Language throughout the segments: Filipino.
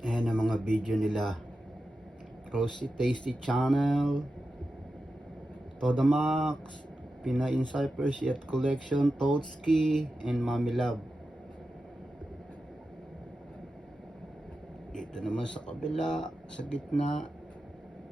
Ayan ang mga video nila. Rosie Tasty Channel. Todo Max. Pina in Cyprus Yet Collection. Totski. And Mami Love. Dito naman sa kabila. Sa gitna.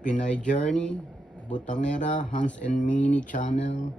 Pinay Journey. Butangera. Hans and Mini Channel.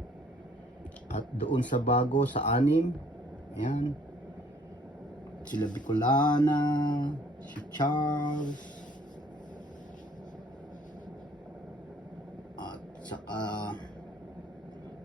At doon sa bago sa anim. Ayan. Sila Bicolana. Si Charles. At saka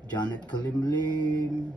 Janet Kalimlim.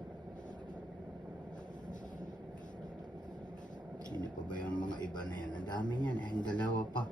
Sino pa ba yung mga iba na yan? Ang dami yan. Eh, dalawa pa.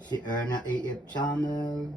Si Erna AF Channel.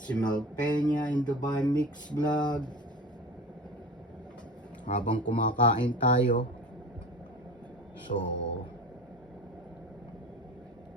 Si Mel Peña in Dubai Mix Vlog. Habang kumakain tayo. So,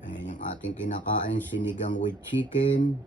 ayan yung ating kinakain sinigang with chicken.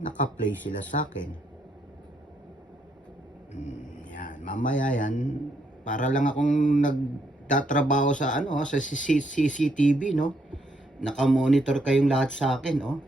Naka-play sila sa akin. Hmm, yan. Mamaya yan, para lang akong nagtatrabaho sa ano, sa CC CCTV, no? Naka-monitor kayong lahat sa akin, oh.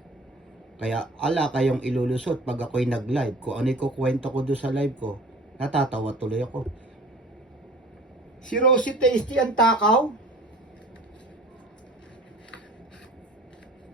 Kaya ala kayong ilulusot pag ako'y nag-live. Kung ano ikukwento ko doon sa live ko, natatawa tuloy ako. Si Rosie Tasty ang takaw.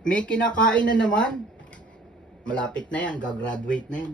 May kinakain na naman. Malapit na yan, gagraduate na yan.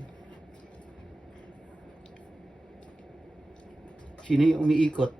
Sino yung umiikot?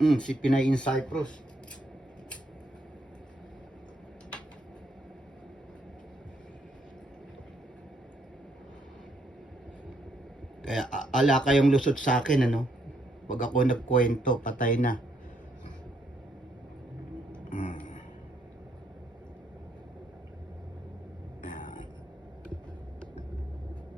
Hmm, si Pinay in Cyprus. Kaya ala kayong lusot sa akin ano. Pag ako nagkwento, patay na. Hmm.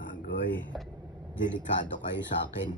Agoy, delikado kayo sa akin.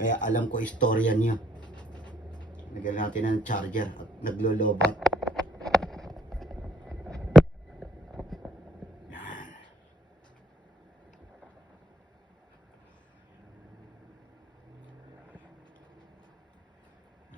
Kaya alam ko istorya niya. Lagyan natin ng charger at naglolobat. Yan.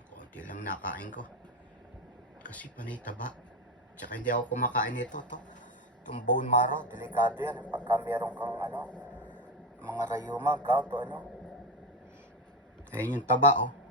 Konti lang nakain ko. Kasi panay taba. Tsaka hindi ako kumakain nito. To. Itong bone marrow, delikado yan. Pagka meron kang ano, mga rayuma, gout o ano. Ayan yung taba oh.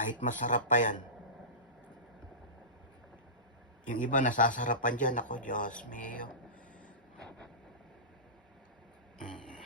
Kahit masarap pa yan. Yung iba nasasarapan dyan. Ako, Diyos mio. Mm.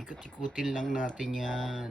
Ikot-ikutin lang natin yan.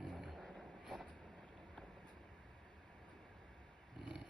Mm. Mm.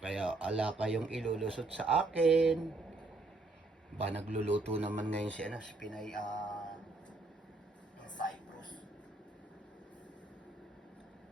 Kaya ala kayong ilulusot sa akin. Ba nagluluto naman ngayon si ano, si Pinay ah, ng Cyprus.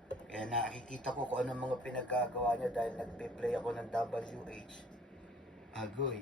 Kaya nakikita ko kung ano mga pinagagawa niya dahil nagpe-play ako ng WH. Agoy.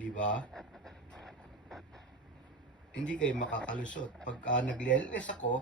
Di ba? Hindi kayo makakalusot. Pagka naglialis ako,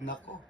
nako.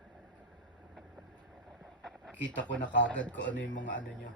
Kita ko na kagad kung ano yung mga ano nyo.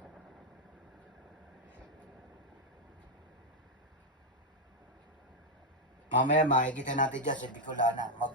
Mamaya makikita natin dyan sa Bicolana. Mag,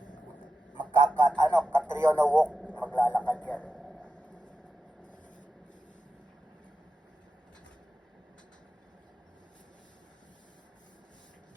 magkaka, ano, Catriona Walk. Maglalakad yan.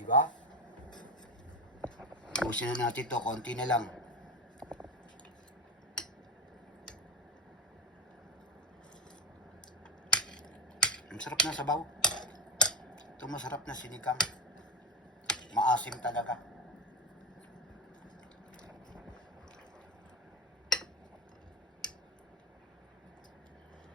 Di ba? Ubusin na natin to, konti na lang. Ang sarap na sabaw. Ito masarap na sinigang. Maasim talaga.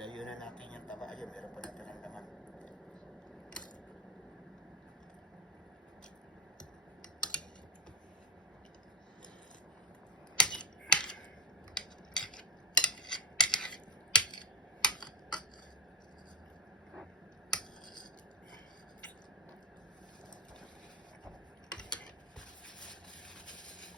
Layo na natin yung taba. Ayun, meron pa natin ang laman.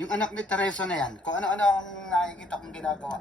Yung anak ni Teresa na yan, kung ano-ano ang nakikita kong ginagawa.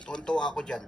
Tunto ako dyan.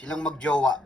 Silang magjowa.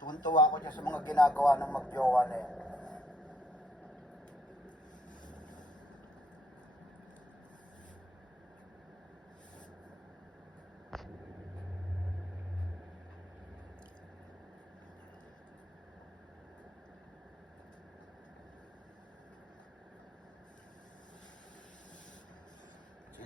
Tuntua ako dyan sa mga ginagawa ng magjowa na yan.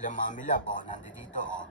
Sila Mami Lab, oh, nandito dito, oh.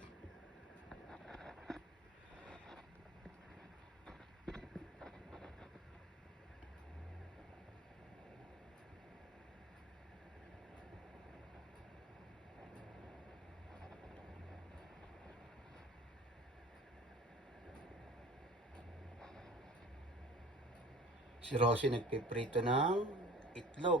Si Rosie nagpiprito ng itlog.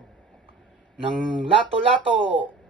Ng lato-lato.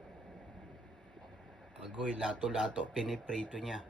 Agoy, lato-lato. Piniprito niya.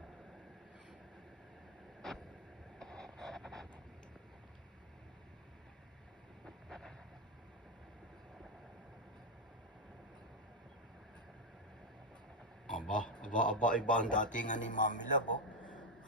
Aba, aba, aba, iba ang datingan ni Mami Love, oh.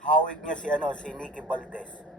Hawig niya si, ano, si Nicky Valdez.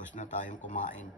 Tapos na tayong kumain.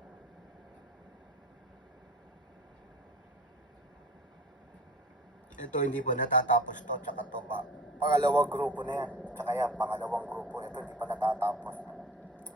Ito hindi pa natatapos to, tsaka to pa. Pangalawang grupo na yan. Tsaka yan, pangalawang grupo. Ito hindi pa natatapos.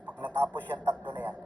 Pag natapos yan, tatlo na yan.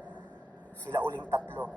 Sila uling tatlo.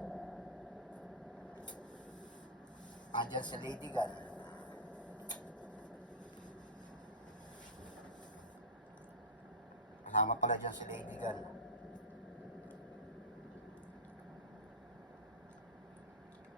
Andyan si Lady Gun. Kasama pala dyan si Lady Gun.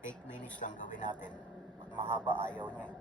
Eight minutes lang gawin natin. Pag mahaba, ayaw niya. eh.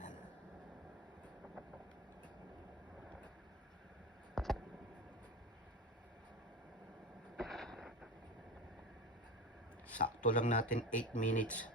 Yan. Sakto lang natin 8 minutes.